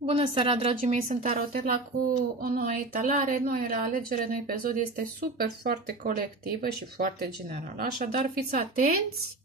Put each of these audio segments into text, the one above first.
Bună seara, dragii mei, sunt Arotela cu o nouă etalare. Noi la alegere, noi episod este super, foarte colectivă și foarte generală. Așadar, fiți atenți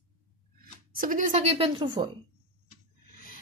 să vedem dacă e pentru voi.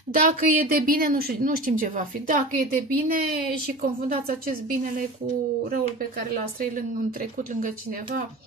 Dacă e de bine, nu, știu, nu știm ce va fi. Dacă e de bine și confundați acest binele cu răul pe care l-ați trăit în trecut lângă cineva,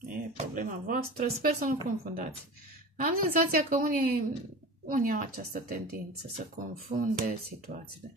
e problema voastră. Sper să nu confundați. Am senzația că unii unii au această tendință să confunde situațiile.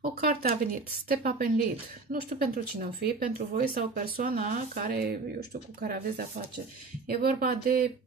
O carte a venit, Step Up and Lead. Nu știu pentru cine o fi, pentru voi sau persoana care, eu știu, cu care aveți de-a face. E vorba de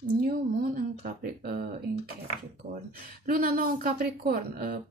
New Moon în, Capri, uh, în Capricorn. Luna nouă în Capricorn. Uh,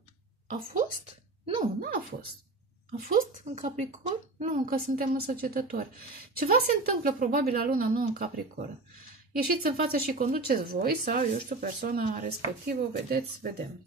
a fost? Nu, nu a fost. A fost în Capricorn? Nu, încă suntem însăgetători. Ceva se întâmplă probabil la luna nouă în Capricorn. Ieșiți în față și conduceți voi sau, eu știu, persoana respectivă, vedeți, vedem.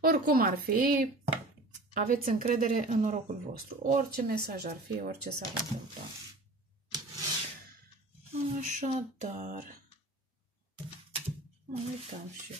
Oricum ar fi, aveți încredere în norocul vostru. Orice mesaj ar fi, orice s-ar întâmpla. Așadar, mă uitam și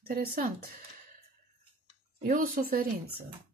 Interesant. E o suferință.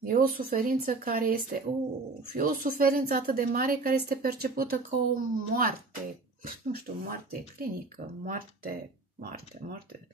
E o suferință care este, uf, e o suferință atât de mare care este percepută ca o moarte, nu știu, moarte clinică, moarte, moarte, moarte.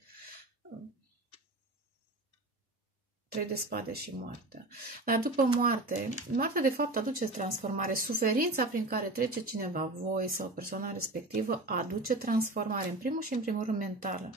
Trei de spade și moartea. Dar după moarte, moartea de fapt aduce transformare. Suferința prin care trece cineva, voi sau persoana respectivă, aduce transformare, în primul și în primul rând mentală.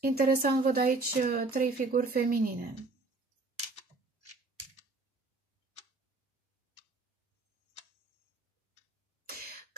Interesant, văd aici uh, trei figuri feminine.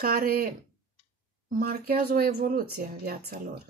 care marchează o evoluție în viața lor.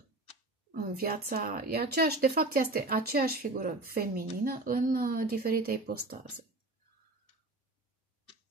În viața, e aceeași, de fapt este aceeași figură feminină în uh, diferite ipostaze.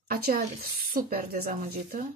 Aceea super dezamăgită,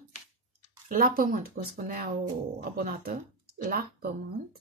la pământ, cum spunea o abonată, la pământ,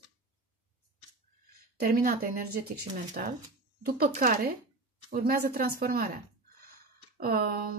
terminată energetic și mental, după care urmează transformarea. Uh,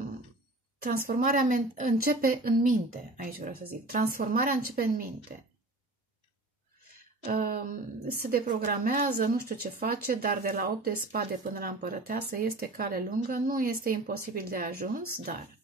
transformarea începe în minte, aici vreau să zic. Transformarea începe în minte. Uh, se deprogramează, nu știu ce face, dar de la 8 de spade până la împărăteasă este cale lungă, nu este imposibil de ajuns, dar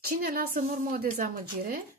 cine lasă în urmă o dezamăgire,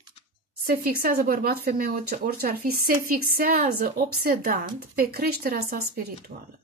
se fixează bărbat, femeie, orice, orice ar fi, se fixează obsedant pe creșterea sa spirituală.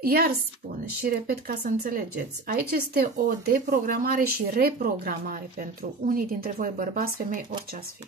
Iar spun și repet ca să înțelegeți, aici este o deprogramare și reprogramare pentru unii dintre voi, bărbați, femei, orice ați fi.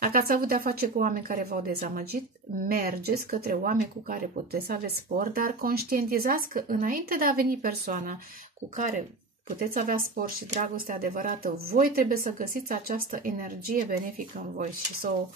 Dacă ați avut de-a face cu oameni care v-au dezamăgit, mergeți către oameni cu care puteți să aveți spor, dar conștientizați că înainte de a veni persoana cu care puteți avea spor și dragoste adevărată, voi trebuie să găsiți această energie benefică în voi și să o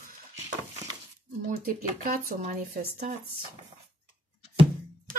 multiplicați, să o manifestați.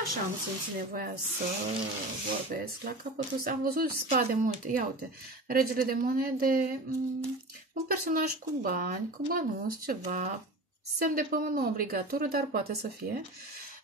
Așa am simțit nevoia să vorbesc la capătul. Am văzut spade multe. Ia uite, regele de monede, mm, un personaj cu bani, cu bănuți, ceva, semn de pământ nu obligatoriu, dar poate să fie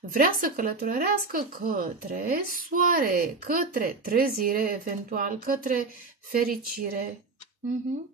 vrea să călătorească către soare, către trezire, eventual, către fericire. Uh-huh.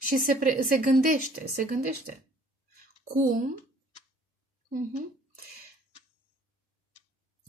Și se, pre- se gândește, se gândește. Cum? Uh-huh.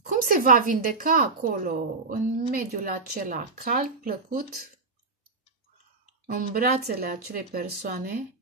Cum se va vindeca acolo, în mediul acela cald, plăcut, în brațele acelei persoane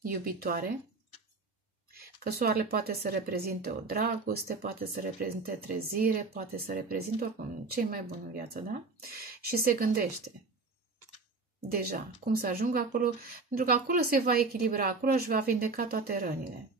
iubitoare? Că soarele poate să reprezinte o dragoste, poate să reprezinte trezire, poate să reprezinte oricum cei mai buni în viață, da? Și se gândește deja cum să ajungă acolo, pentru că acolo se va echilibra, acolo își va vindeca toate rănile.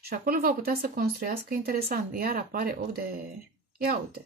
Și acolo va putea să construiască interesant. Iar apare 8 de... Ia uite!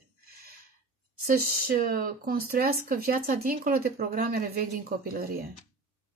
Să-și uh, construiască viața dincolo de programele vechi din copilărie.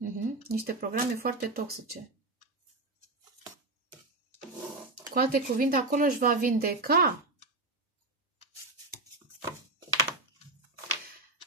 Uh-huh. Niște programe foarte toxice. Cu alte cuvinte, acolo își va vindeca.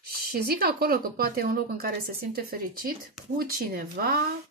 Și zic acolo că poate e un loc în care se simte fericit cu cineva.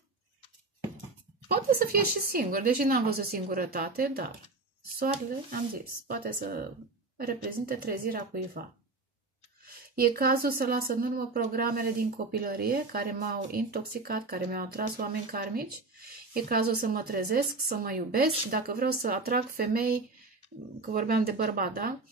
Poate să fie și singur, deși n-am văzut singurătate, dar soarele, am zis, poate să reprezinte trezirea cuiva. E cazul să las în urmă programele din copilărie care m-au intoxicat, care mi-au atras oameni karmici. E cazul să mă trezesc, să mă iubesc și dacă vreau să atrag femei, că vorbeam de bărbat, da?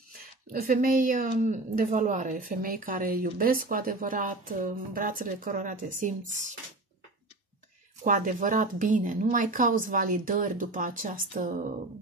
Femei um, de valoare, femei care iubesc cu adevărat, um, brațele cărora te simți cu adevărat bine, nu mai cauți validări după această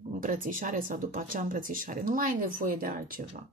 îmbrățișare sau după acea îmbrățișare, nu mai ai nevoie de altceva.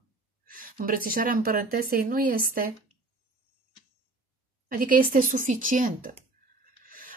Îmbrățișarea împărătesei nu este, adică este suficientă.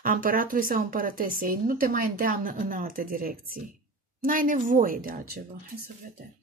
A împăratului sau împărătesei nu te mai îndeamnă în alte direcții. N-ai nevoie de altceva. Hai să vedem.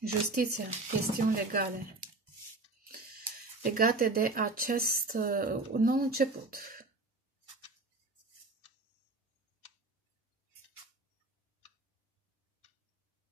Justiția, chestiuni legale legate de acest uh, nou început.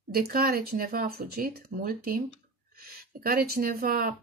De care cineva a fugit mult timp, de care cineva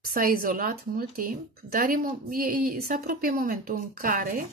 s-a izolat mult timp, dar e, e, se apropie momentul în care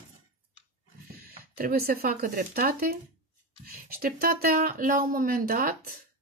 trebuie să facă dreptate și dreptatea, la un moment dat,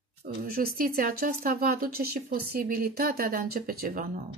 justiția aceasta va aduce și posibilitatea de a începe ceva nou,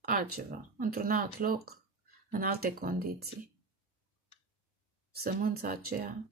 altceva, într-un alt loc, în alte condiții. Sămânța aceea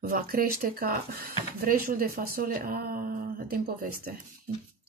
va crește ca vrejul de fasole a, din poveste.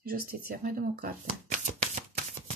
Justiția. Mai dăm o carte.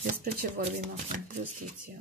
Despre ce vorbim acum? Justiția.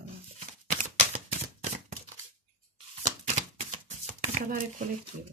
Instalare colectivă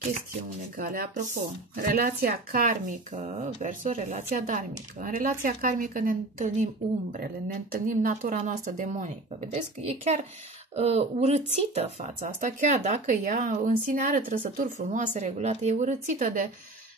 chestiuni legale. Apropo, relația karmică versus relația darmică. În relația karmică ne întâlnim umbrele, ne întâlnim natura noastră demonică. Vedeți că e chiar uh, urățită fața asta, chiar dacă ea în sine are trăsături frumoase, regulate, e urățită de,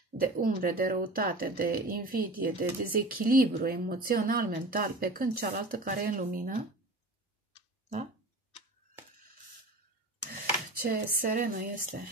de umbre, de răutate, de invidie, de dezechilibru emoțional, mental, pe când cealaltă care e în lumină, da? Ce serenă este.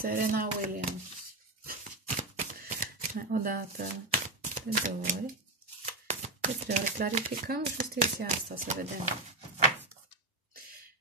Serena Williams. O dată, de două ori, de trei ori. Clarificăm justiția asta, să vedem.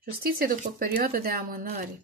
Justiție după o perioadă de amânări.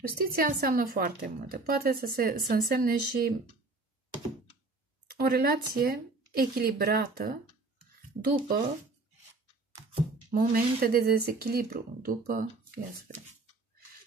Justiția înseamnă foarte multe. Poate să, se, să însemne și o relație echilibrată după momente de dezechilibru, după, ia să vedem,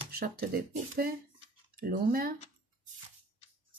șapte de cupe, lumea.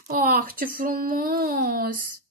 Oh, ce frumos!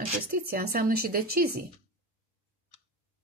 Da, justiția înseamnă și decizii.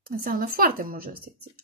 Înseamnă foarte mult justiție.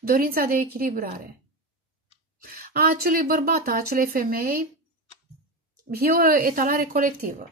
Dorința de echilibrare. A acelui bărbat, a acelei femei, e o etalare colectivă.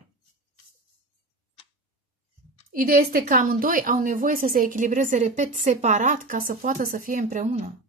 Ideea este că amândoi au nevoie să se echilibreze, repet, separat ca să poată să fie împreună.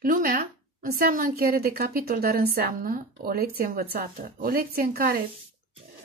Lumea înseamnă încheiere de capitol, dar înseamnă o lecție învățată, o lecție în care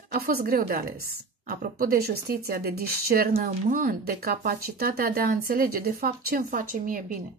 a fost greu de ales. Apropo de justiția, de discernământ, de capacitatea de a înțelege, de fapt, ce îmi face mie bine.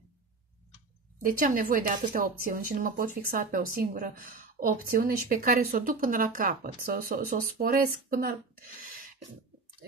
De ce am nevoie de atâtea opțiuni și nu mă pot fixa pe o singură opțiune și pe care să o duc până la capăt, să, să, să o sporesc până...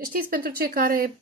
Știți, pentru cei care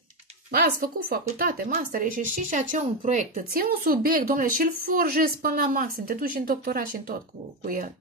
Ați făcut facultate, master, și știți și ce un proiect. Îți iei un subiect, domnule, și îl forjezi până la maxim. Te duci în doctorat și în tot cu, cu el.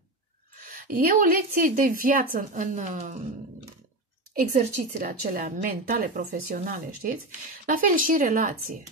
E o lecție de viață în, în uh, exercițiile acelea mentale, profesionale, știți? La fel și relație.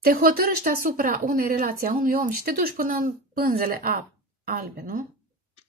Te hotărăști asupra unei relații a unui om și te duci până în pânzele a, albe, nu?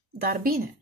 Dar bine,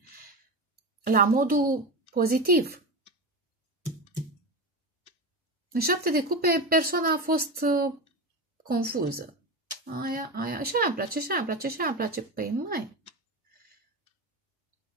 la modul pozitiv, în șapte de cupe, persoana a fost uh, confuză. Aia, aia, și aia îmi place, și aia îmi place, și aia îmi place. Păi mai.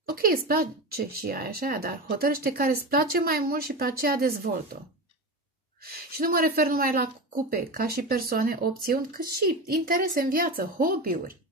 Ok, îți place și aia, și aia, dar hotărăște care îți place mai mult și pe aceea dezvoltă. Și nu mă refer numai la cupe, ca și persoane, opțiuni, cât și interese în viață, hobby-uri.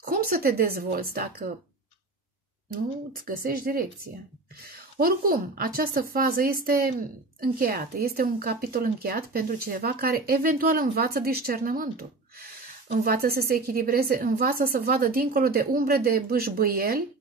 Cum să te dezvolți dacă nu îți găsești direcția? Oricum, această fază este încheiată. Este un capitol încheiat pentru cineva care eventual învață discernământul. învață să se echilibreze, învață să vadă dincolo de umbre de bâșbâieli,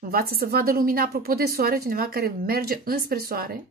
învață să vadă lumina apropo de soare, cineva care merge înspre soare,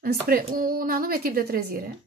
înspre un anume tip de trezire.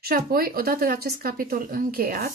Și apoi, odată de acest capitol încheiat,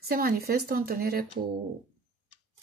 se manifestă o întâlnire cu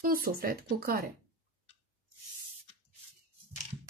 un suflet cu care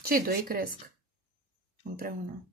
cei doi cresc împreună.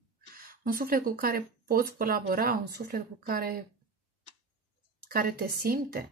Un suflet cu care poți colabora, un suflet cu care, care te simte,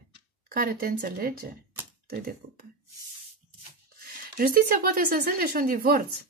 care te înțelege. Trei de cupe. Justiția poate să însemne și un divorț.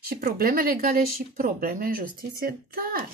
Și probleme legale și probleme în justiție, dar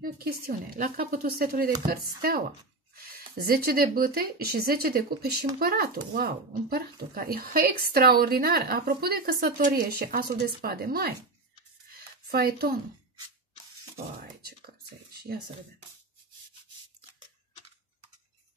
e o chestiune. La capătul setului de cărți, steaua. 10 de băte și 10 de cupe și împăratul. Wow, împăratul, care e extraordinar. Apropo de căsătorie și asul de spade, mai, faetonul. Vai, ce cărți aici. Ia să vedem.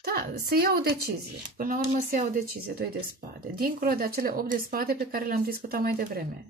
Da, se ia o decizie. Până la urmă se ia o decizie, doi de spade. Dincolo de acele 8 de spade pe care le-am discutat mai devreme.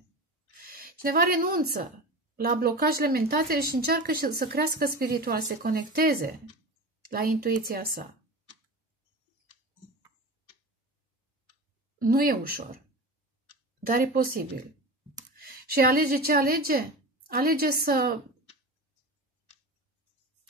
Cineva renunță la blocajele mentale și încearcă să crească spiritual, să se conecteze la intuiția sa. Nu e ușor, dar e posibil. Și alege ce alege? Alege să,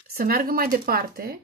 să meargă mai departe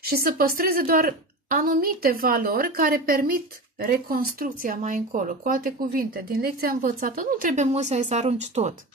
și să păstreze doar anumite valori care permit reconstrucția mai încolo. Cu alte cuvinte, din lecția învățată, nu trebuie mult să arunci tot.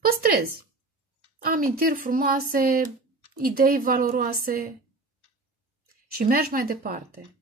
Păstrezi amintiri frumoase, idei valoroase și mergi mai departe.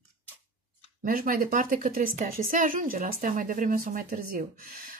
Mergi mai departe către stea și se ajunge la stea mai devreme sau mai târziu.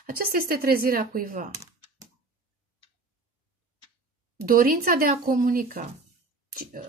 Aceasta este trezirea cuiva. Dorința de a comunica.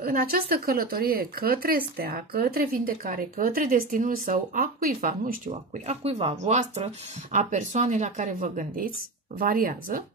În această călătorie către stea, către vindecare, către destinul său, a cuiva, nu știu a cui, a cuiva voastră, a persoanei la care vă gândiți, variază.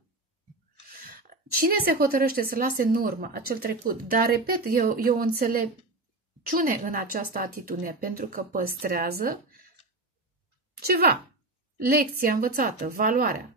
Cine se hotărăște să lase în urmă acel trecut? Dar, repet, eu, eu înțeleg ciune în această atitudine pentru că păstrează ceva. Lecția învățată, valoarea.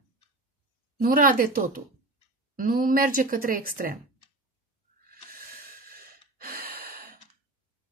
Nu rade totul. Nu merge către extrem.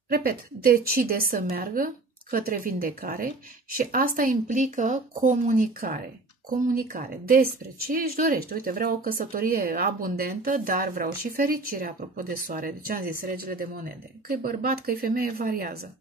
Repet, decide să meargă către vindecare și asta implică comunicare comunicare despre ce își dorește. Uite, vreau o căsătorie abundentă, dar vreau și fericire, apropo de soare. De ce am zis regele de monede? Că e bărbat, că e femeie, variază.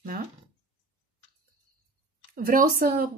Da? Vreau să...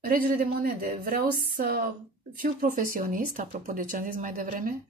Regele de monede, vreau să fiu profesionist, apropo de ce am zis mai devreme.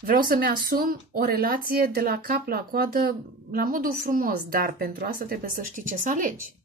Vreau să-mi asum o relație de la cap la coadă, la modul frumos, dar pentru asta trebuie să știi ce să alegi.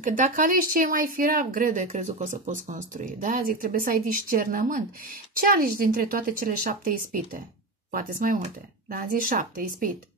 Că dacă alegi ce e mai firav, greu de crezut că o să poți construi. De-aia zic, trebuie să ai discernământ. Ce alegi dintre toate cele șapte ispite? Poate sunt mai multe. Dar am zis șapte ispit.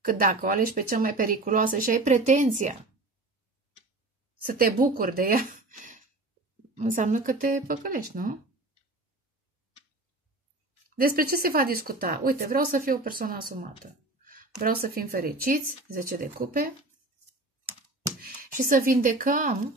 Că dacă o alegi pe cea mai periculoasă și ai pretenția să te bucuri de ea, înseamnă că te păcălești, nu? Despre ce se va discuta? Uite, vreau să fiu o persoană asumată. Vreau să fim fericiți, 10 de cupe, și să vindecăm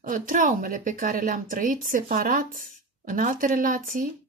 uh, traumele pe care le-am trăit separat în alte relații,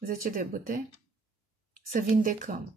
10 de bute, să vindecăm.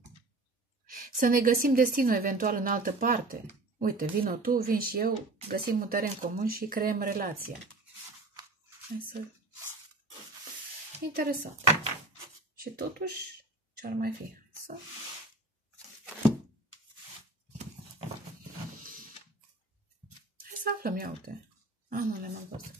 Să ne găsim destinul eventual în altă parte. Uite, vino tu, vin și eu, găsim un teren comun și creăm relația. Hai să... Interesant. Și totuși, ce ar mai fi? Să să aflăm, ia uite. A, nu le-am văzut.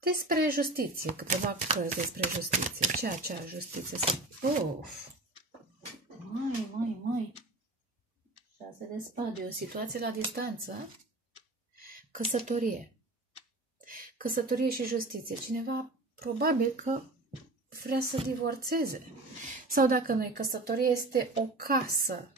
Despre justiție, câteva cărți despre justiție. Ce acea justiție? Of! Mai, mai, mai. Șase de spade, o situație la distanță. Căsătorie. Căsătorie și justiție. Cineva probabil că vrea să divorțeze. Sau dacă nu e căsătorie, este o casă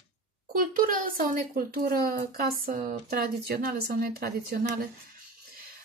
cultură sau necultură, casă tradițională sau netradițională.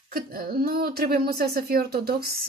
Cât, nu trebuie mult să fie ortodox,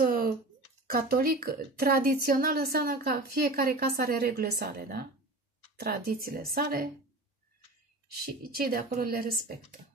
catolic. Tradițional înseamnă că fiecare casă are regulile sale, da? Tradițiile sale și cei de acolo le respectă.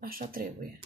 Așa trebuie.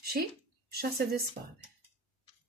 Și șase de spade.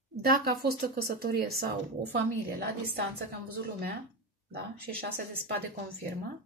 dacă a fost o căsătorie sau o familie la distanță, că am văzut lumea, da? și șase de spade confirmă,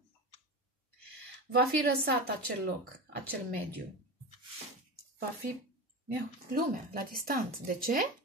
va fi răsat acel loc, acel mediu. Va fi ia, lumea, la distanță. De ce?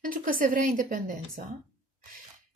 Pentru că se vrea independența.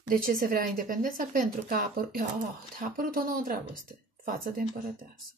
De ce se vrea independența? Pentru că a, apăr- a, a apărut o nouă dragoste față de împărăteasă.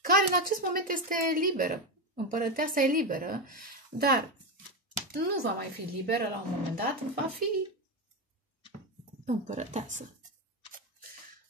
Care în acest moment este liberă. Împărăteasa e liberă, dar nu va mai fi liberă la un moment dat, va fi împărăteasă.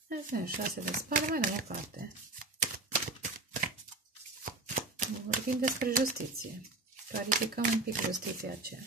Vedem șase de spade, mai dăm o parte. Vorbim despre justiție. Clarificăm un pic justiția aceea.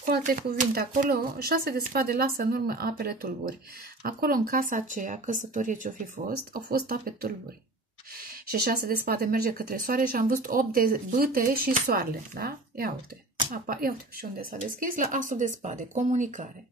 Cu alte cuvinte, acolo, șase de spade lasă în urmă apele tulburi. Acolo, în casa aceea, căsătorie ce-o fi fost, au fost ape tulburi. Și șase de spade merge către soare și am văzut opt de bâte și soarele. Da? Ia uite. Apa, ia uite și unde s-a deschis, la asul de spade. Comunicare.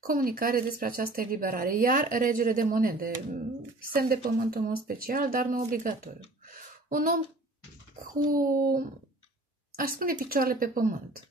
Comunicare despre această eliberare. Iar regele de monede. Semn de pământ în mod special, dar nu obligatoriu. Un om cu, aș spune, picioarele pe pământ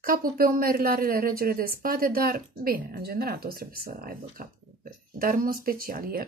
Capul pe umeri are regele de spade, dar, bine, în general toți trebuie să aibă capul pe... Dar, în mod special, el.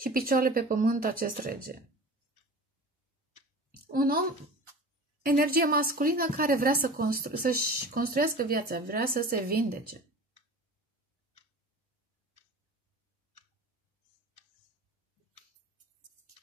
Și picioarele pe pământ acest rege. Un om, energie masculină care vrea să constru- să-și construiască viața, vrea să se vindece.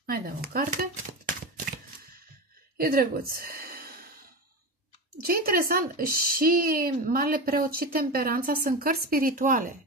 Mai dăm o carte. E drăguț. Ce interesant, și Marele Preot și Temperanța sunt cărți spirituale.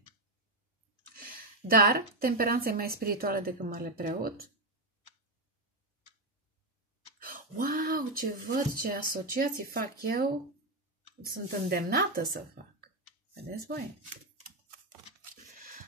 Dar temperanța e mai spirituală decât Marele Preot. Wow, ce văd, ce asociații fac eu. Sunt îndemnată să fac. Vedeți voi?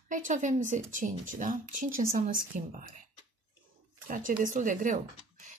Aici avem 5, da? 5 înseamnă schimbare. Ceea ce e destul de greu.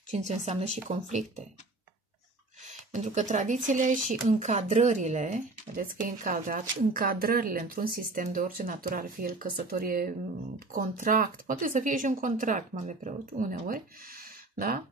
5 înseamnă și conflicte. Pentru că tradițiile și încadrările, vedeți că e încadrat, încadrările într-un sistem de orice natură, ar fi el căsătorie, contract, poate să fie și un contract, mare preot, uneori, da?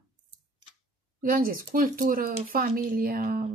Eu am zis, cultură, familia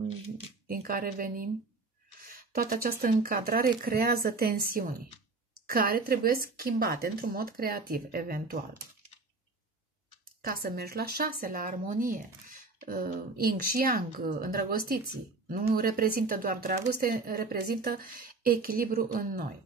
din care venim, toată această încadrare creează tensiuni care trebuie schimbate într-un mod creativ, eventual. Ca să mergi la șase, la armonie, uh, yin și yang, uh, îndrăgostiții. Nu reprezintă doar dragoste, reprezintă echilibru în noi.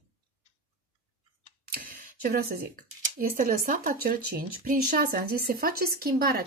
Ce vreau să zic? Este lăsat acel 5 prin 6. Am zis, se face schimbarea 5-6.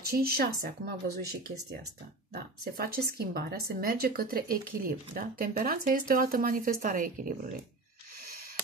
Acum am văzut și chestia asta. Da? Se face schimbarea, se merge către echilibru. Da? Temperanța este o altă manifestare a echilibrului.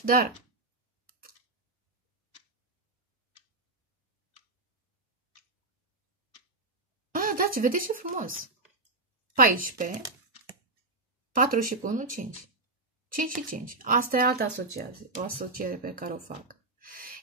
Dar ce vedeți ce frumos. 14, 4 și cu 1, 5. 5 și 5. Asta e altă asociație, o asociere pe care o fac.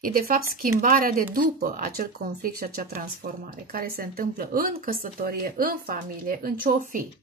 E de fapt schimbarea de după acel conflict și acea transformare care se întâmplă în căsătorie, în familie, în ce-o fi.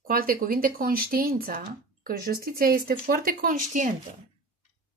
Cu alte cuvinte, conștiința, că justiția este foarte conștientă,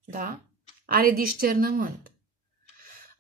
da? Are discernământ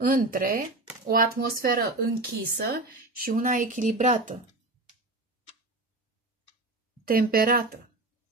între o atmosferă închisă și una echilibrată, temperată.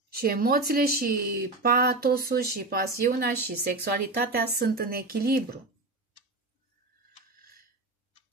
Și emoțiile și patosul și pasiunea și sexualitatea sunt în echilibru.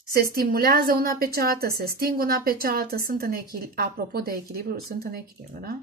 Se stimulează una pe cealaltă, se sting una pe cealaltă, sunt în echilibru. Apropo de echilibru, sunt în echilibru, da?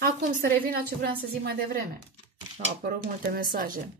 Acum să revin la ce vreau să zic mai devreme. Au apărut multe mesaje.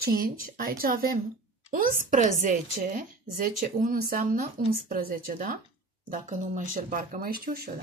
5, aici avem 11, 10, 1 înseamnă 11, da? Dacă nu mă înșel, parcă mai știu și eu, da?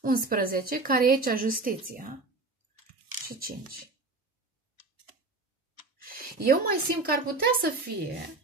11, care e aici justiția, și 5. Eu mai simt că ar putea să fie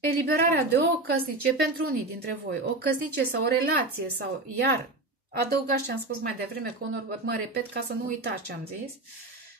eliberarea de o căsnicie pentru unii dintre voi, o căsnicie sau o relație sau, iar, adăugați ce am spus mai devreme, că unor mă repet ca să nu uitați ce am zis,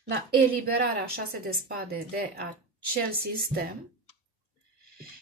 la eliberarea șase de spade de acel sistem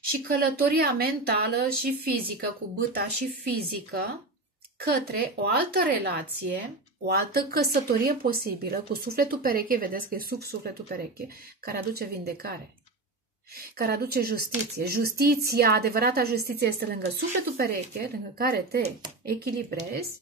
și călătoria mentală și fizică, cu băta și fizică, către o altă relație, o altă căsătorie posibilă, cu sufletul pereche, vedeți că e sub sufletul pereche, care aduce vindecare. care aduce justiție. Justiția, adevărata justiție este lângă sufletul pereche, lângă care te echilibrezi,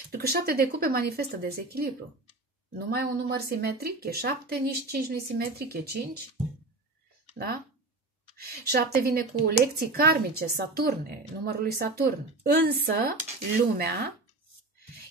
pentru că șapte de cupe manifestă dezechilibru. Nu mai e un număr simetric, e șapte, nici cinci nu e simetric, e cinci. Da? Șapte vine cu lecții karmice, Saturne, numărul lui Saturn. Însă, lumea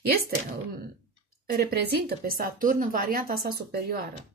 este, um, reprezintă pe Saturn în varianta sa superioară.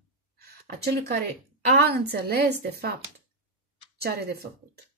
Acelui care a înțeles, de fapt, ce are de făcut.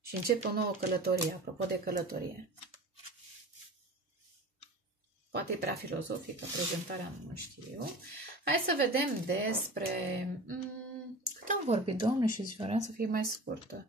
Și începe o nouă călătorie, apropo de călătorie. Poate e prea filozofică prezentarea, nu știu. Hai să vedem despre... Mm, cât am vorbit, domnule, și zic, vreau să fie mai scurtă.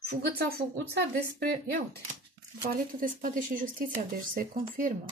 Fuguța, fuguța despre... Ia uite, valetul de spade și justiția, deci se confirmă.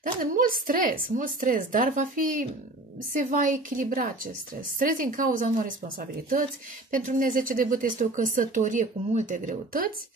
Da, de mult stres, mult stres, dar va fi, se va echilibra acest stres. Stres din cauza unor responsabilități. Pentru mine 10 de băte este o căsătorie cu multe greutăți.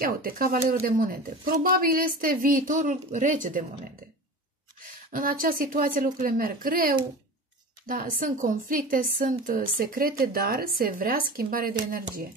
Ia uite, cavalerul de monede. Probabil este viitorul rege de monede. În acea situație lucrurile merg greu, da, sunt conflicte, sunt uh, secrete, dar se vrea schimbare de energie.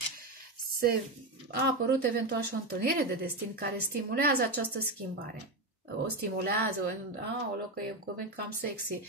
Se a apărut eventual și o întâlnire de destin care stimulează această schimbare. O stimulează, o, da, o locă e un cuvânt cam sexy,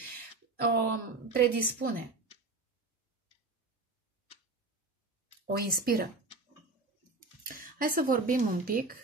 o predispune, o inspiră. Hai să vorbim un pic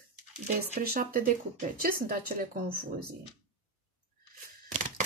despre șapte de cupe. Ce sunt acele confuzii?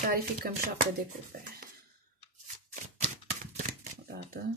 Clarificăm șapte de cupe. O dată,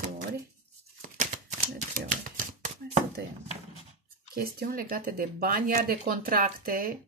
de ori, de trei ori. Hai să tăiem. Chestiuni legate de bani, iar de contracte.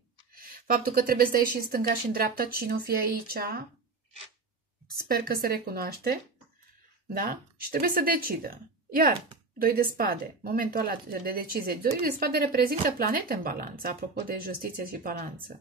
Faptul că trebuie să ieși în stânga și în dreapta, cine o fie aici. Sper că se recunoaște. Da? Și trebuie să decidă. Iar, doi de spade, momentul ăla de decizie. Doi de spade reprezintă planete în balanță, apropo de justiție și balanță.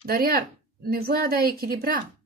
Dar iar, nevoia de a echilibra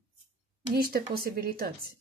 niște posibilități.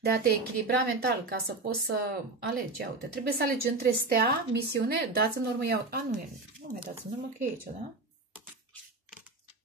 De a te echilibra mental ca să poți să alegi. Ia uite, trebuie să alegi între stea, misiune, dați în urmă, iau. A, nu e, nu mai dați în urmă că e aici, da?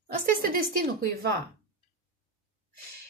Asta este destinul cuiva.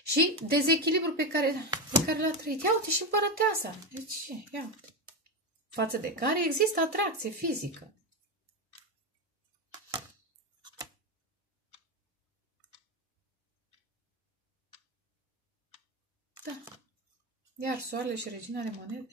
Și dezechilibru pe care, pe care l-a trăit. Ia uite și împărăteasa. Deci, ia uite. Față de care există atracție fizică. Da. Iar soarele și regina de monede.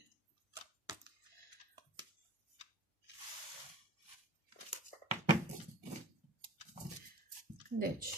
Deci,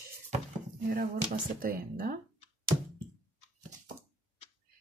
era vorba să tăiem, da?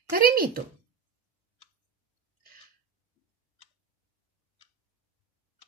Remitul.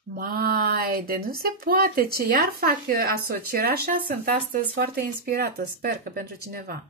Mai, de nu se poate, ce iar fac asociere așa, sunt astăzi foarte inspirată, sper că pentru cineva.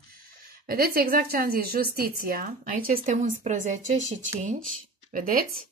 Vedeți exact ce am zis, justiția. Aici este 11 și 5. Vedeți?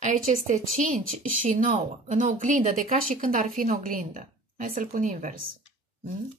Aici este 5 și 9. În oglindă, de ca și când ar fi în oglindă. Hai să-l pun invers. Hmm?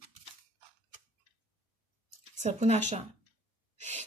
Să-l pun așa.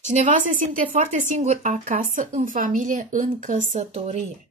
Cineva se simte foarte singur acasă, în familie, în căsătorie.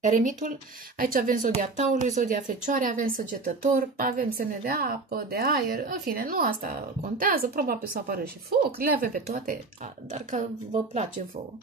Eremitul, aici avem zodia taului, zodia fecioare, avem săgetător, avem semne de apă, de aer, în fine, nu asta contează, probabil să apară și foc, le avem pe toate, dar că vă place vouă.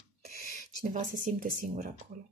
Cineva se simte singur acolo.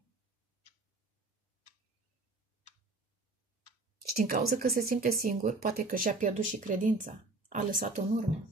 Și din cauza că se simte singur, poate că și-a pierdut și credința, a lăsat-o în urmă.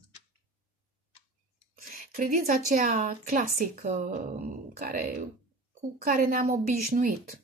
Credința aceea clasică care, cu care ne-am obișnuit,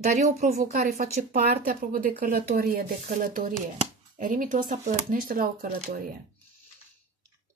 dar e o provocare, face parte, apropo de călătorie, de călătorie. Erimitul ăsta pornește la o călătorie.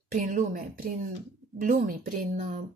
Prin lume, prin lumii, prin... Uh,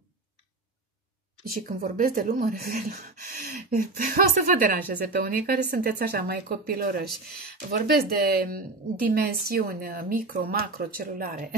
și când vorbesc de lume, o să vă deranjeze pe unii care sunteți așa mai copilorăși. Vorbesc de dimensiuni micro, macro, celulare.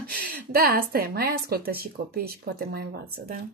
da, asta e. Mai ascultă și copii și poate mai învață, da?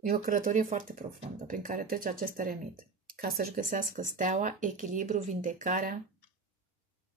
E o călătorie foarte profundă prin care trece acest eremit ca să-și găsească steaua, echilibru, vindecarea,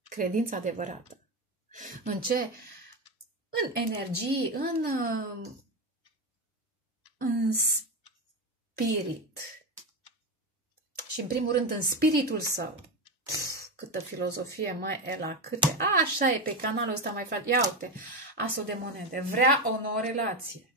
credința adevărată. În ce? În energii, în, în spirit. Și în primul rând în spiritul său. Pf, câtă filozofie, mai e la câte... A, așa e, pe canalul ăsta mai fac... Ia uite, asul de monede. Vrea o nouă relație.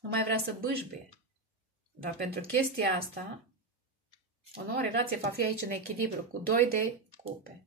Nu mai vrea să bâșbie. Dar pentru chestia asta, o nouă relație va fi aici în echilibru cu doi de cupe.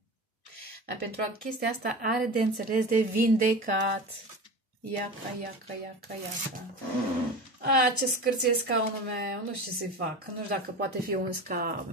Dar pentru chestia asta are de înțeles de vindecat. Iaca, iaca, iaca, iaca. A, ce scârție scaunul meu. Nu știu ce să-i fac. Nu știu dacă poate fi uns ca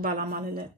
balamalele.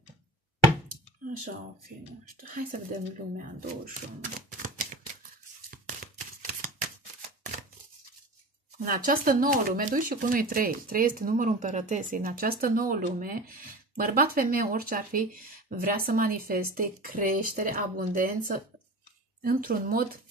Așa o fi, nu știu. Hai să vedem lumea 21. În această nouă lume, 2 și cu 1 3, 3 este numărul împărătesei, în această nouă lume, bărbat, femeie, orice ar fi, vrea să manifeste creștere, abundență, într-un mod,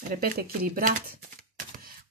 repet, echilibrat,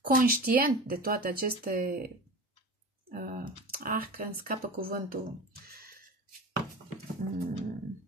conștient de toate aceste, uh, ah, că îmi scapă cuvântul, mm,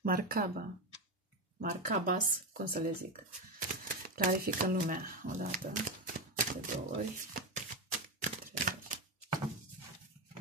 marcaba, marcabas, cum să le zic, clarifică lumea odată, de două ori,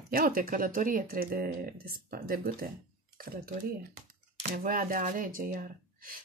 Ia uite, călătorie, trei de, de, de bâte. Călătorie. Nevoia de a alege, iar.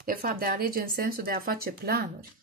De fapt, de a alege în sensul de a face planuri.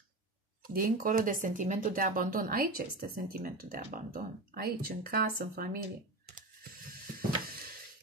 Dincolo de sentimentul de abandon. Aici este sentimentul de abandon. Aici, în casă, în familie.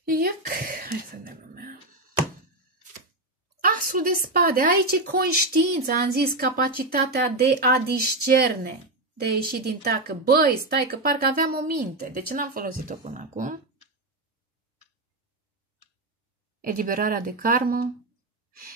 Iac. Hai să vedem lumea. Asul de spade. Aici e conștiința. Am zis capacitatea de a discerne de a ieși din tacă. Băi, stai că parcă aveam o minte. De ce n-am folosit-o până acum? Eliberarea de karmă,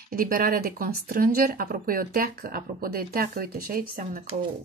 eliberarea de constrângeri, apropo e o teacă, apropo de teacă, uite și aici seamănă ca o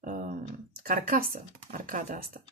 um, carcasă, arcada asta.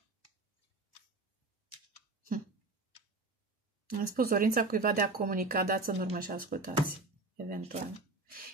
Am spus dorința cuiva de a comunica, dați în urmă și ascultați, eventual.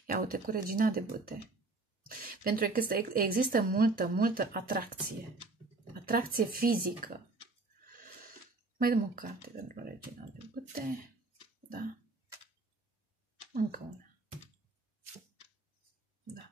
Ia uite, cu regina de băte. Pentru că există multă, multă atracție. Atracție fizică. Mai dăm o carte pentru regina de bute. Da. Încă una. Da.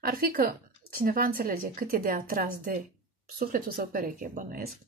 Ar fi că cineva înțelege cât e de atras de sufletul său pereche, bănuiesc,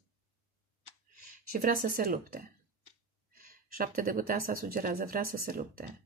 și vrea să se lupte. Șapte de bute asta sugerează, vrea să se lupte.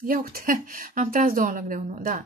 Ia uite, am tras două în loc de unul. Da,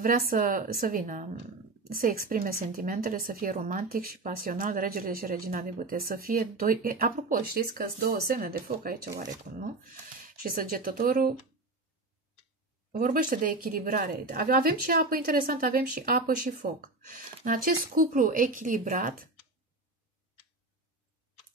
vrea să, să vină, să exprime sentimentele, să fie romantic și pasional, regele și regina de bute, să fie doi... Apropo, știți că sunt două semne de foc aici oarecum, nu? Și săgetătorul vorbește de echilibrare. Avem și apă, interesant, avem și apă și foc. În acest cuplu echilibrat,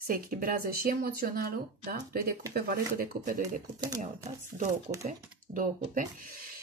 se echilibrează și emoționalul, da? 2 de cupe, valetul de cupe, 2 de cupe, ia uitați, două cupe, două cupe,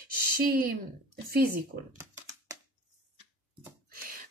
și fizicul.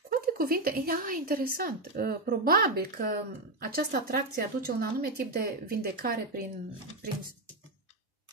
Cu alte cuvinte, e ah, interesant, uh, probabil că această atracție aduce un anume tip de vindecare prin, prin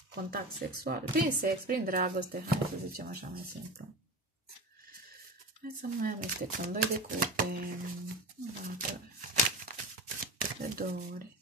contact sexual, prin sex, prin dragoste, hai să zicem așa mai simplu. Hai să mai amestecăm, doi de cupe, dată, de două ori,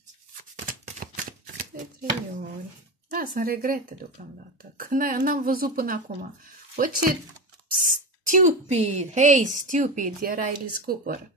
de trei ori. Da, sunt regrete deocamdată, că n-am văzut până acum. Bă, ce stupid, hey, stupid, era Alice Cooper.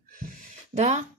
Da?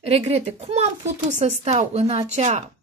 Regrete. Cum am putut să stau în acea...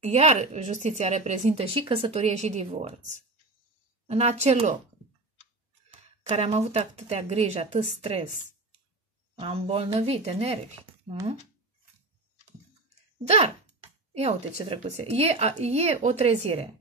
Iar justiția reprezintă și căsătorie și divorț. În acel loc care am avut atâtea griji, atât stres, am bolnăvit de nervi. Nu? Dar, ia uite ce drăguț e. E, e o trezire.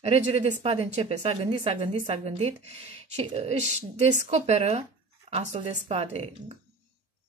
Regele de spade începe, s-a gândit, s-a gândit, s-a gândit și își descoperă asul de spade,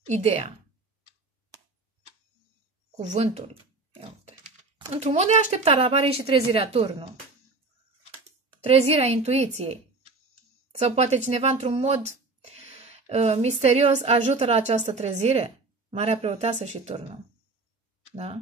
ideea, cuvântul. Ia uite. Într-un mod de așteptare apare și trezirea turnul. Trezirea intuiției. Sau poate cineva într-un mod Uh, misterios ajută la această trezire? Marea preoteasă și turnă. Da?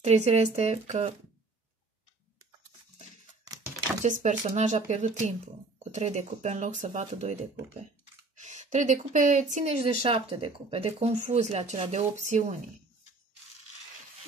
Trezirea este că acest personaj a pierdut timpul cu trei de cupe în loc să vadă doi de cupe. Trei de cupe ține și de șapte de cupe, de confuzile acelea, de opțiuni.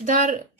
Dar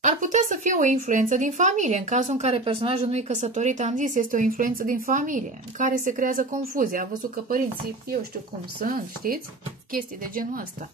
ar putea să fie o influență din familie. În cazul în care personajul nu e căsătorit, am zis, este o influență din familie, în care se creează confuzie. A văzut că părinții, eu știu cum sunt, știți? Chestii de genul ăsta.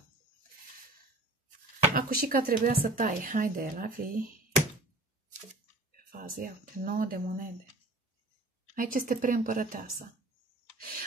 Acușica trebuia să tai. Haide, la fi fază. Ia uite, 9 de monede. Aici este preîmpărăteasa.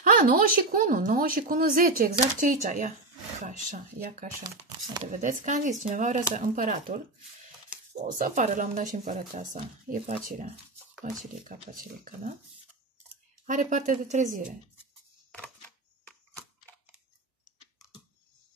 A, 9 și cu 1, 9 și cu 1, 10, exact ce aici. Ia, ca așa, ia ca așa. Uite, vedeți că am zis, cineva vrea să împăratul. O să apară la un dat și împărăteasa. E pacirea. Pacilica, pacilica, da? Are parte de trezire.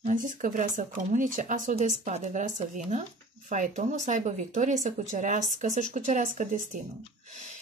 Am zis că vrea să comunice asul de spade, vrea să vină, faetonul, să aibă victorie, să cucerească, să-și cucerească destinul.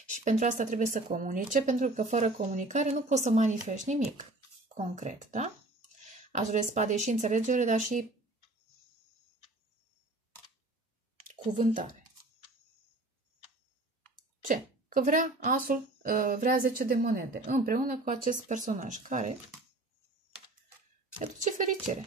Și pentru asta trebuie să comunice, pentru că fără comunicare nu poți să manifesti nimic concret, da? Asul de spade și înțelegere, dar și cuvântare. Ce? Că vrea asul, uh, vrea 10 de monede împreună cu acest personaj care aduce fericire.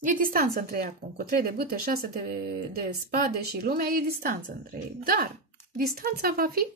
E distanță între ei acum. Cu 3 de bâte, 6 de, de spade și lumea, e distanță între ei. Dar distanța va fi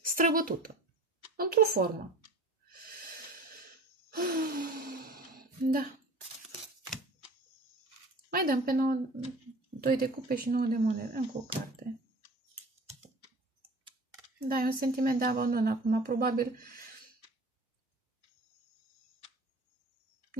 străbătută. Într-o formă. Da. Mai dăm pe 9, 2 de cupe și 9 de monede. Încă o carte. Da, e un sentiment de abandon acum. Probabil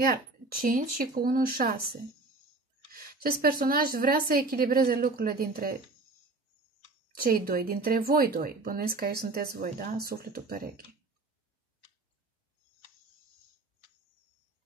Iar 5 și cu 1, 6. Acest personaj vrea să echilibreze lucrurile dintre cei doi, dintre voi doi. Bănuiesc că aici sunteți voi, da? Sufletul pereche.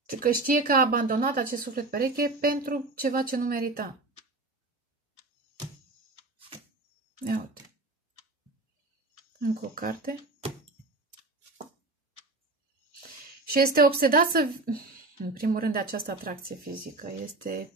Și că știe că a abandonat acest suflet pereche pentru ceva ce nu merita. Ia uite. Încă o carte. Și este obsedat să în primul rând, de această atracție fizică este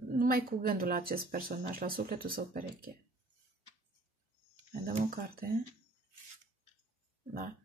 numai cu gândul la acest personaj, la sufletul său pereche. Mai dăm o carte. Da.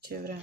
Ce vrea?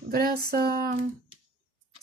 Vrea să,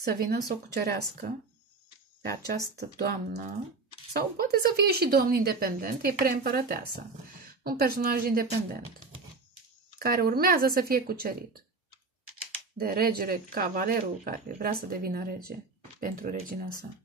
să vină să o cucerească pe această doamnă sau poate să fie și domn independent, e preîmpărăteasă un personaj independent, care urmează să fie cucerit de regele, cavalerul care vrea să devină rege pentru regina sa.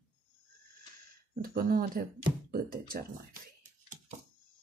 După nouă de băte, ce ar mai fi?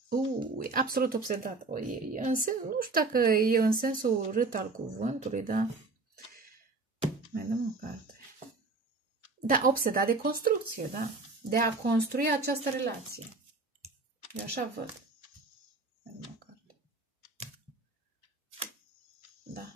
Uh, e absolut obsedat. O, e, e în sens, nu știu dacă e în sensul urât al cuvântului, dar mai dăm o carte. Da, obsedat de construcție, da. De a construi această relație. Eu așa văd. Da.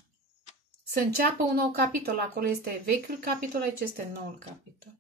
Să înceapă un nou capitol. Acolo este vechiul capitol, aici este noul capitol.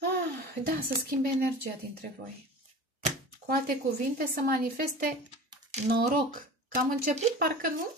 Ah, da, să schimbe energia dintre voi. Cu alte cuvinte, să manifeste noroc. Că am început, parcă nu?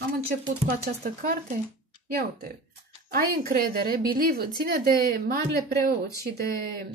Am început cu această carte? Ia uite. Ai încredere, believe, ține de marele preot și de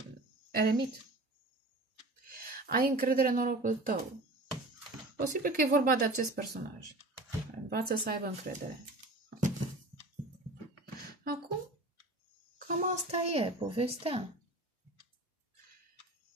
eremit. Ai încredere în norocul tău. Posibil că e vorba de acest personaj. Învață să aibă încredere. Acum, cam asta e povestea.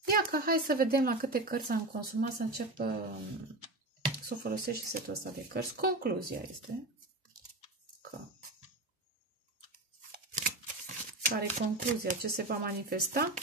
Ia că hai să vedem la câte cărți am consumat, să încep uh, să folosesc și setul ăsta de cărți. Concluzia este că care e concluzia? Ce se va manifesta?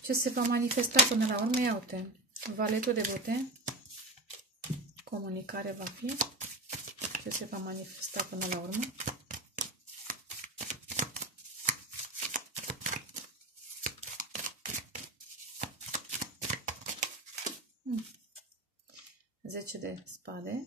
Ce se va manifesta până la urmă? Ia uite. Valetul de bote. Comunicare va fi. Ce se va manifesta până la urmă? Hmm. 10 de spade.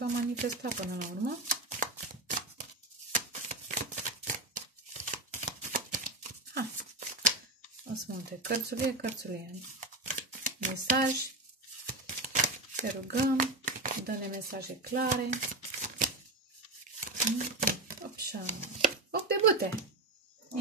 va manifesta până la urmă. Ha. O să multe cărțulie, cărțulie. Mesaj. Te rugăm. Dă-ne mesaje clare. Așa. 8 de băte.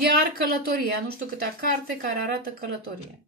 Iar călătoria, nu știu câtea carte care arată călătorie.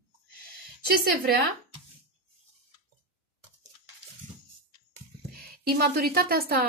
Ce se vrea? Imaturitatea asta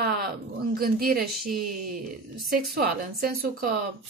în gândire și sexuală, în sensul că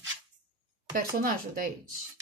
personajul de aici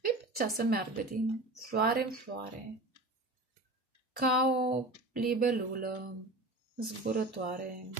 îi plăcea să meargă din floare în floare, ca o libelulă zburătoare.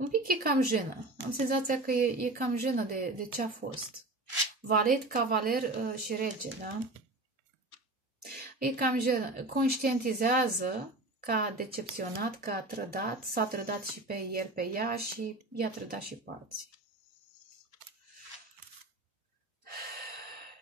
Un pic e cam jenă. Am senzația că e, e cam jenă de, de ce a fost. Valet, cavaler uh, și rege, da? E cam jenă. Conștientizează că a decepționat, că a trădat, s-a trădat și pe el, pe ea și i-a trădat și pe alții.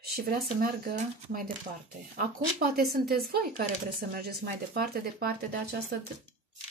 Și vrea să meargă mai departe. Acum poate sunteți voi care vreți să mergeți mai departe, departe de această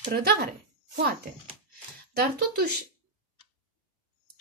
trădare. Poate. Dar totuși,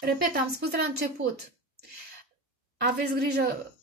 repet, am spus de la început, aveți grijă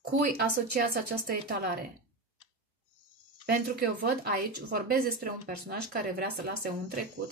cui asociați această etalare. Pentru că eu văd aici, vorbesc despre un personaj care vrea să lase un trecut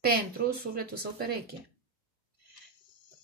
pentru sufletul său pereche.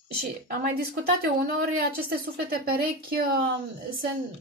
Și am mai discutat eu uneori, aceste suflete perechi uh, se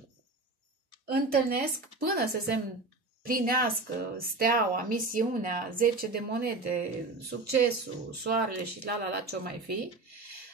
întâlnesc până să se plinească steaua, misiunea, 10 de monede, succesul, soarele și la la la ce o mai fi.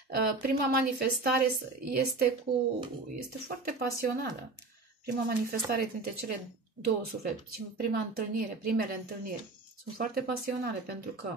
Uh, prima manifestare este, cu, este foarte pasională. Prima manifestare dintre cele două suflete, prima întâlnire, primele întâlniri, sunt foarte pasionale pentru că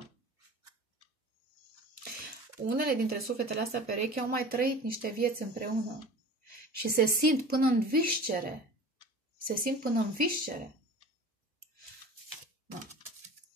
unele dintre sufletele astea perechi au mai trăit niște vieți împreună și se simt până în viscere. Se simt până în viscere. Da.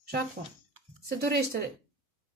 Și acum, se dorește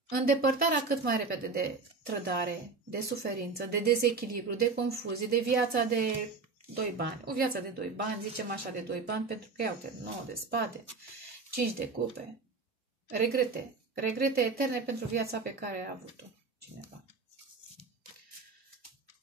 îndepărtarea cât mai repede de trădare, de suferință, de dezechilibru, de confuzie, de viața de doi bani. O viață de doi bani, zicem așa de doi bani, pentru că iau 9 de spade, 5 de cupe. Regrete. Regrete eterne pentru viața pe care a avut-o cineva.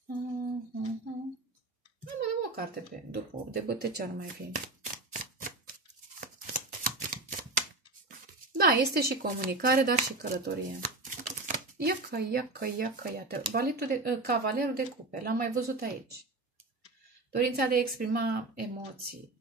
Mm-hmm. Am o carte pe după de băte ce ar mai fi. Da, este și comunicare, dar și călătorie. Iacă, iacă, iacă, iată. Valetul de, uh, cavalerul de cupe. L-am mai văzut aici. Dorința de a exprima emoții.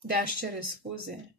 De a-și cere scuze.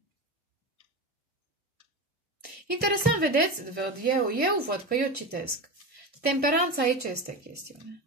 Interesant, vedeți, văd eu, eu văd că eu citesc. Temperanța aici este chestiune.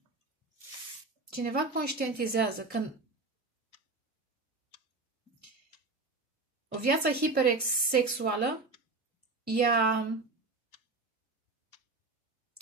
Cineva conștientizează când o viață hipersexuală i-a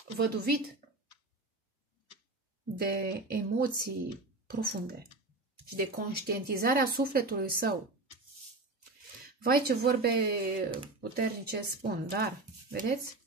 văduvit de emoții profunde și de conștientizarea sufletului său. Vai ce vorbe puternice spun, dar, vedeți?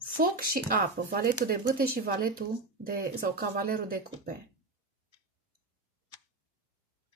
Foc și apă, valetul de bâte și valetul de, sau cavalerul de cupe.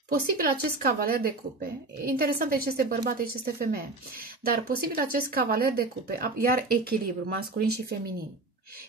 Posibil acest cavaler de cupe, interesant aici este bărbat, aici este femeie, dar posibil acest cavaler de cupe, iar echilibru masculin și feminin.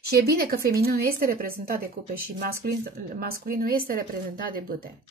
Și e bine că femininul este reprezentat de cupe și masculin, masculinul este reprezentat de băte.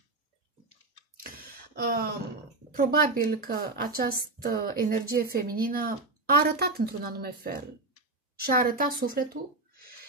Uh, probabil că această energie feminină a arătat într-un anume fel și a arătat sufletul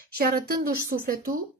și arătându-și sufletul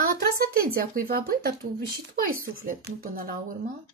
a atras atenția cuiva, băi, dar tu și tu ai suflet, nu până la urmă,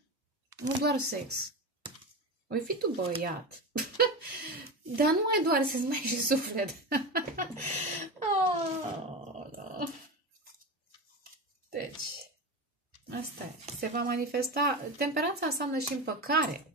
nu doar sex. Oi fi tu băiat. dar nu ai doar să-ți mai și suflet. oh, no. Deci, asta e. Se va manifesta. Temperanța înseamnă și împăcare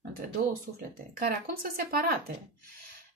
între două suflete, care acum sunt separate.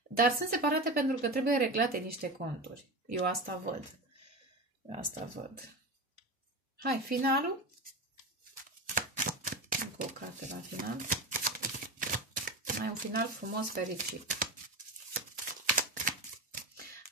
Dar sunt separate pentru că trebuie reglate niște conturi. Eu asta văd. Asta văd. Hai, finalul. Încă o carte la final. Mai un final frumos, fericit.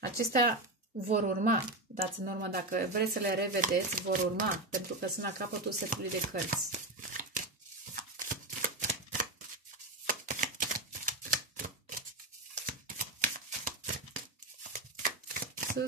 Acestea vor urma. Dați în urmă, dacă vreți să le revedeți, vor urma, pentru că sunt la capătul setului de cărți.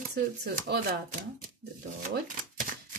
ță, ță, o dată, de două ori,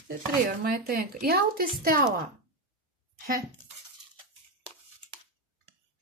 de trei ori mai tăiem. Ia uite steaua! He.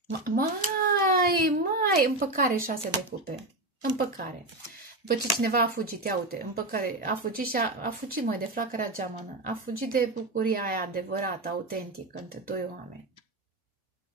Mai, mai, împăcare șase de cupe. Împăcare. După ce cineva a fugit, ia uite, împăcare, a fugit și a, a fugit, măi, de flacăra geamănă. A fugit de bucuria aia adevărată, autentică, între doi oameni.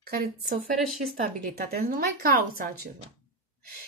Care îți oferă și stabilitate. Nu mai cauți altceva.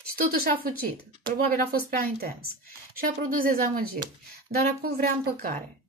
Și totuși a fugit. Probabil a fost prea intens. Și a produs dezamăgiri. Dar acum vrea împăcare.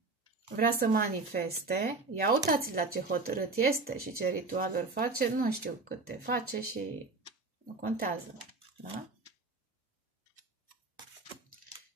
Vrea să manifeste. Ia uitați la ce hotărât este și ce ritualuri face. Nu știu câte face și nu contează. Da?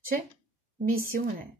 Ce? Misiune.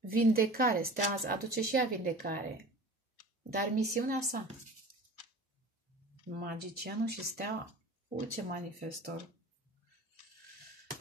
Vindecare. Stea aduce și ea vindecare. Dar misiunea sa. Magicianul și steaua. U, ce manifestor.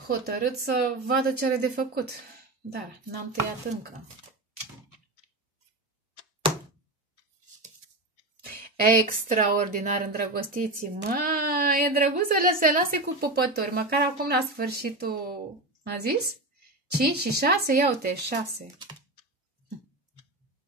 Hotărât să vadă ce are de făcut. Dar n-am tăiat încă. Extraordinar îndrăgostiții. Mă, e drăguț să le se lase cu pupători. Măcar acum la sfârșitul, a zis? 5 și 6? Ia uite, 6.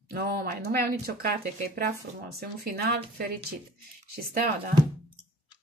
Nu mai, nu mai au nicio carte, că e prea frumos. E un final fericit. Și steaua, da?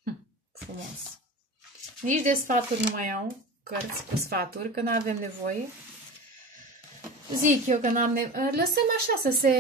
Hm, frumos. Nici de sfaturi nu mai au cărți cu sfaturi, că nu avem nevoie. Zic eu că nu am nevoie. Lăsăm așa să se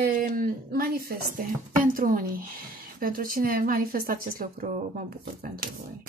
manifeste pentru unii. Pentru cine manifestă acest lucru, mă bucur pentru voi.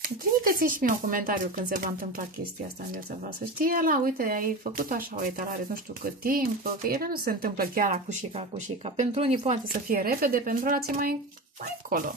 Trimiteți și mie un comentariu când se va întâmpla chestia asta în viața voastră. Știi, la, uite, ai făcut așa o etalare nu știu cât timp, că ele nu se întâmplă chiar acușica, acușica. Pentru unii poate să fie repede, pentru alții mai, mai încolo.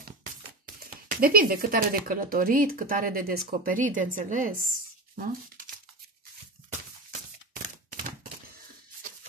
Depinde cât are de călătorit, cât are de descoperit, de înțeles. Nu?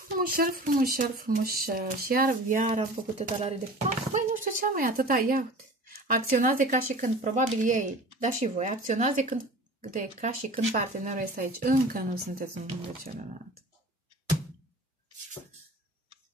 Frumușel, frumușel, frumușel. Și iar, iar am făcut etalare de... Ah, băi, nu știu ce mai atâta, ia uite. Acționați de ca și când, probabil ei, da și voi, acționați de, când, de ca și când partenerul este aici. Încă nu sunteți un de celălalt.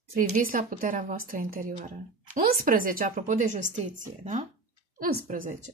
Priviți la puterea voastră interioară. 11, apropo de justiție, da? 11.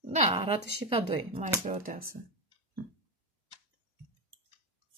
Da, arată și ca 2, mare preoteasă.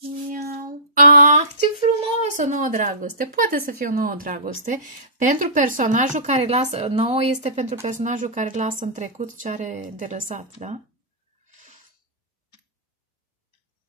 Miau. Ah, ce frumos! O nouă dragoste. Poate să fie o nouă dragoste. Pentru personajul care lasă... Nouă este pentru personajul care lasă în trecut ce are de lăsat, da?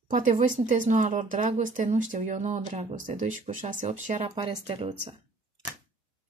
Poate voi sunteți noua lor dragoste, nu știu, eu nouă dragoste. 12 cu 6, 8 și iar apare steluța.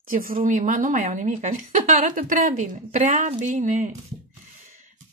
Ce frumii, mă, nu mai au nimic, arată prea bine, prea bine.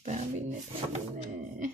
Prea bine, prea bine.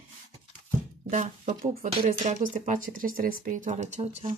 Da, vă pup, vă doresc dragoste, pace, creștere spirituală. Ceau, ceau!